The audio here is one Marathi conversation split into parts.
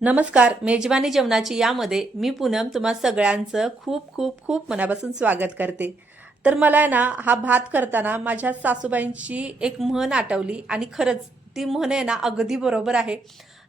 नमस्कार मेजवानी जेवणाची यामध्ये मी पूनम तुम्हा सगळ्यांचं खूप खूप खूप मनापासून स्वागत करते. तर मला आहे ना हा भात करताना माझ्या सासूबाईंची एक म्हण आठवली आणि खरंच ती म्हण आहे ना अगदी बरोबर आहे.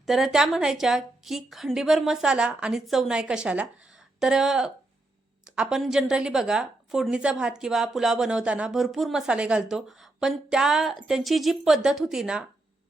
तर त्या म्हणायच्या की खंडीभर मसाला आणि चव नाही कशाला. तर आपण जनरली बघा फोडणीचा भात किंवा पुलाव बनवताना भरपूर मसाले घालतो. पण त्या त्यांची जी पद्धत होती ना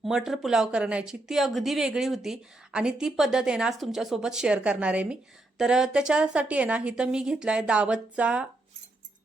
मटर पुलाव करण्याची ती अगदी वेगळी होती आणि ती पद्धत आहे ना आज तुमच्यासोबत शेअर करणार आहे मी. तर त्याच्यासाठी आहे ना इथं मी घेतला आहे दावतचा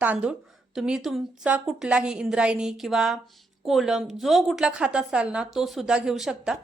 तांदूळ. तुम्ही तुमचा कुठलाही इंद्रायणी किंवा कोलम जो कुठला खात असाल ना तो सुद्धा घेऊ शकता.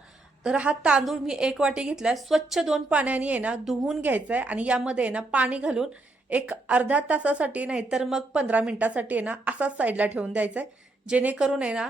तर हा तांदूळ मी एक वाटी घेतला आहे स्वच्छ दोन पाण्याने आहे ना धुवून घ्यायचा आहे आणि यामध्ये आहे ना पाणी घालून एक अर्धा तासासाठी नाही तर मग पंधरा मिनटासाठी आहे ना असाच साईडला ठेवून द्यायचा आहे जेणेकरून आहे ना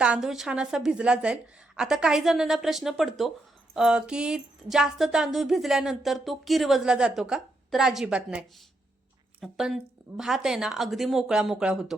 तांदूळ छान असा भिजला जाईल. आता काही जणांना प्रश्न पडतो की जास्त तांदूळ भिजल्यानंतर तो किरवजला जातो का? तर अजिबात नाही. पण भात आहे ना अगदी मोकळा मोकळा होतो.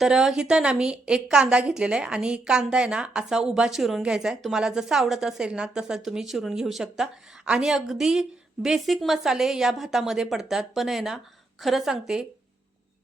तर हिथं इथं ना मी एक कांदा घेतलेला आहे आणि कांदा आहे ना असा उभा चिरून घ्यायचा आहे. तुम्हाला जसं आवडत असेल ना तसं तुम्ही चिरून घेऊ शकता. आणि अगदी बेसिक मसाले या भातामध्ये पडतात. पण आहे ना खरं सांगते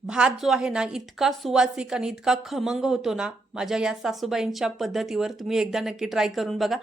भात जो आहे ना इतका सुवासिक आणि इतका खमंग होतो ना माझ्या या सासूबाईंच्या पद्धतीवर तुम्ही एकदा नक्की ट्राय करून बघा.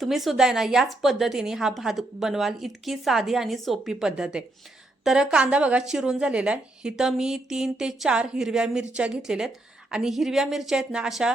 तुम्ही सुद्धा आहे ना याच पद्धतीने हा भात बनवाल. इतकी साधी आणि सोपी पद्धत आहे. तर कांदा बघा चिरून झालेला आहे. इथं मी तीन ते चार हिरव्या मिरच्या घेतलेल्या आहेत. आणि हिरव्या मिरच्या आहेत ना अशा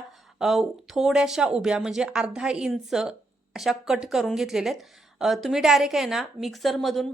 थोड्याशा उभ्या म्हणजे अर्धा इंच अशा कट करून घेतलेल्या आहेत. तुम्ही डायरेक्ट आहे ना मिक्सरमधून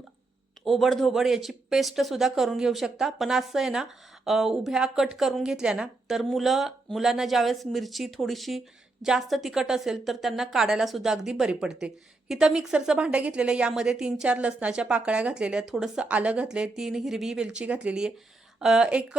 ओबडधोबड याची पेस्टसुद्धा करून घेऊ शकता. पण असं आहे ना उभ्या कट करून घेतल्या ना तर मुलं मुलांना ज्यावेळेस मिरची थोडीशी जास्त तिखट असेल तर त्यांना काढायला सुद्धा अगदी बरी पडते. इथं मिक्सरचं भांडं घेतलेलं आहे. यामध्ये तीन चार लसणाच्या पाकळ्या घातलेल्या आहेत. थोडंसं आलं घातलं आहे तीन हिरवी वेलची घातलेली आहे. एक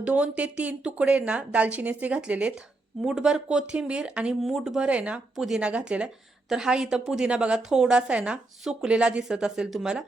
दोन ते तीन तुकडे ना दालचिनीचे घातलेले आहेत. मूठभर कोथिंबीर आणि मूठभर आहे ना पुदिना घातलेला आहे. तर हा इथं पुदिना बघा थोडासा आहे ना सुकलेला दिसत असेल तुम्हाला.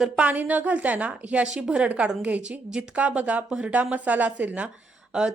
तर पाणी न घालताय ना ही अशी भरड काढून घ्यायची. जितका बघा भरडा मसाला असेल ना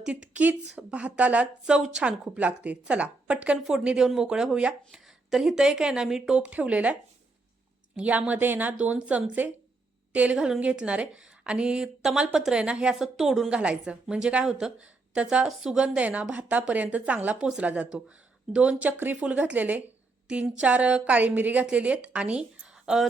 तितकीच भाताला चव छान खूप लागते. चला पटकन फोडणी देऊन मोकळं होऊया. तर इथं एक आहे ना मी टोप ठेवलेला आहे. यामध्ये आहे ना दोन चमचे तेल घालून घेतणार आहे. आणि तमालपत्र आहे ना हे असं तोडून घालायचं. म्हणजे काय होतं त्याचा सुगंध आहे ना भातापर्यंत चांगला पोचला जातो. दोन चक्री फूल घातलेले तीन चार काळी मिरी घातलेली आहेत आणि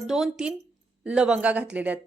दोन तीन लवंगा घातलेल्या आहेत.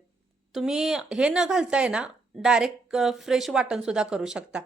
तुम्ही हे न घालताय ना डायरेक्ट फ्रेश वाटणसुद्धा करू शकता.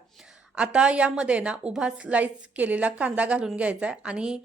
आता यामध्ये ना उभा स्लाइस केलेला कांदा घालून घ्यायचा आहे आणि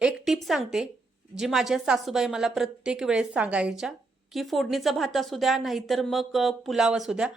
एक टीप सांगते जी माझ्या सासूबाई मला प्रत्येक वेळेस सांगायच्या की फोडणीचा भात असू द्या नाहीतर मग पुलाव असू द्या.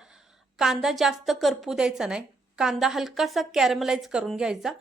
कांदा जास्त करपू द्यायचा नाही. कांदा हलकासा कॅरमलाइज करून घ्यायचा.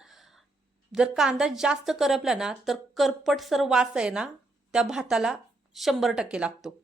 जर कांदा जास्त करपला ना तर करपटसर वास आहे ना त्या भाताला शंभर टक्के लागतो.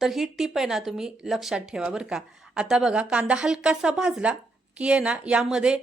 तर ही टीप आहे ना तुम्ही लक्षात ठेवा बरं का. आता बघा कांदा हलकासा भाजला की आहे ना यामध्ये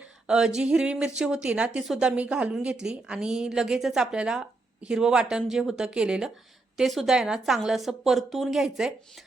जी हिरवी मिरची होती ना ती सुद्धा मी घालून घेतली आणि लगेचच आपल्याला हिरवं वाटण जे होतं केलेलं ते सुद्धा आहे ना चांगलं असं परतून घ्यायचं आहे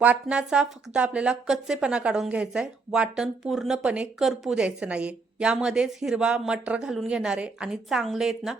वाटणाचा फक्त आपल्याला कच्चेपणा काढून घ्यायचा आहे वाटण पूर्णपणे करपू द्यायचं नाही आहे यामध्येच हिरवा मटर घालून घेणार आहे आणि चांगले आहेत ना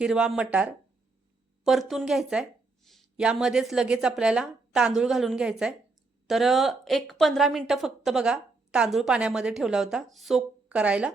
हिरवा मटार परतून घ्यायचा आहे यामध्येच लगेच आपल्याला तांदूळ घालून घ्यायचा आहे तर एक पंधरा मिनटं फक्त बघा तांदूळ पाण्यामध्ये ठेवला होता सोक करायला.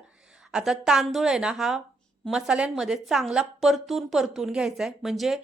आता तांदूळ आहे ना हा मसाल्यांमध्ये चांगला परतून परतून घ्यायचा आहे म्हणजे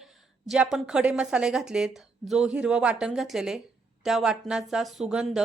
जे आपण खडे मसाले घातलेत जो हिरवं वाटण घातलेले त्या वाटणाचा सुगंध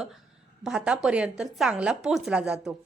भातापर्यंत चांगला पोचला जातो.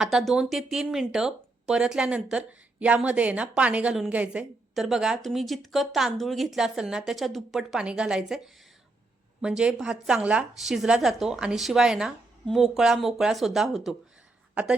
आता दोन ते तीन मिनटं परतल्यानंतर यामध्ये आहे ना पाणी घालून घ्यायचं आहे तर बघा तुम्ही जितकं तांदूळ घेतला असेल ना त्याच्या दुप्पट पाणी घालायचं आहे म्हणजे भात चांगला शिजला जातो आणि शिवाय ना मोकळा मोकळा सुद्धा होतो. आता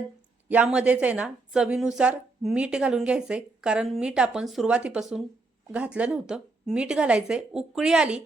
यामध्येच आहे ना चवीनुसार मीठ घालून घ्यायचं आहे कारण मीठ आपण सुरुवातीपासून घातलं नव्हतं. मीठ घालायचं आहे उकळी आली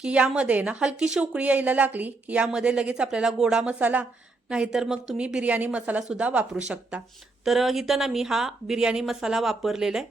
की यामध्ये ना हलकीशी उकळी यायला लागली की यामध्ये लगेच आपल्याला गोडा मसाला नाहीतर मग तुम्ही बिर्याणी मसालासुद्धा वापरू शकता. तर इथं ना मी हा बिर्याणी मसाला वापरलेला आहे.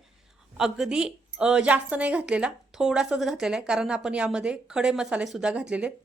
अगदी जास्त नाही घातलेला. थोडासाच घातलेला आहे कारण आपण यामध्ये खडे मसालेसुद्धा घातलेले आहेत.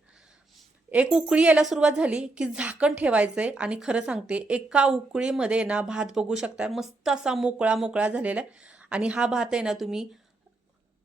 एक उकळी यायला सुरुवात झाली की झाकण ठेवायचं आहे आणि खरं सांगते एका उकळीमध्ये ना भात बघू शकता मस्त असा मोकळा मोकळा झालेला आहे. आणि हा भात आहे ना तुम्ही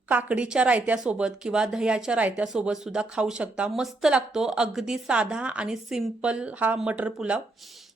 काकडीच्या रायत्यासोबत किंवा दह्याच्या रायत्यासोबत सुद्धा खाऊ शकता. मस्त लागतो अगदी साधा आणि सिंपल हा मटर पुलाव.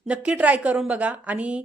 नक्की ट्राय करून बघा. आणि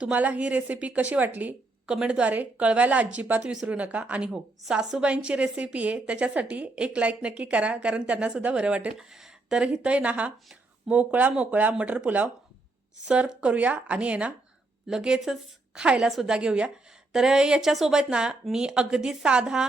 तुम्हाला ही रेसिपी कशी वाटली? कमेंटद्वारे कळवायला अजिबात विसरू नका. आणि हो सासूबाईंची रेसिपी आहे त्याच्यासाठी एक लाईक नक्की करा कारण त्यांनासुद्धा बरं वाटेल. तर इथं आहे ना हा मोकळा मोकळा मटर पुलाव सर्व करूया आणि आहे ना लगेचच खायलासुद्धा घेऊया. तर याच्यासोबत ना मी अगदी साधा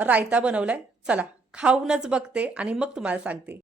रायता बनवला आहे चला खाऊनच बघते आणि मग तुम्हाला सांगते.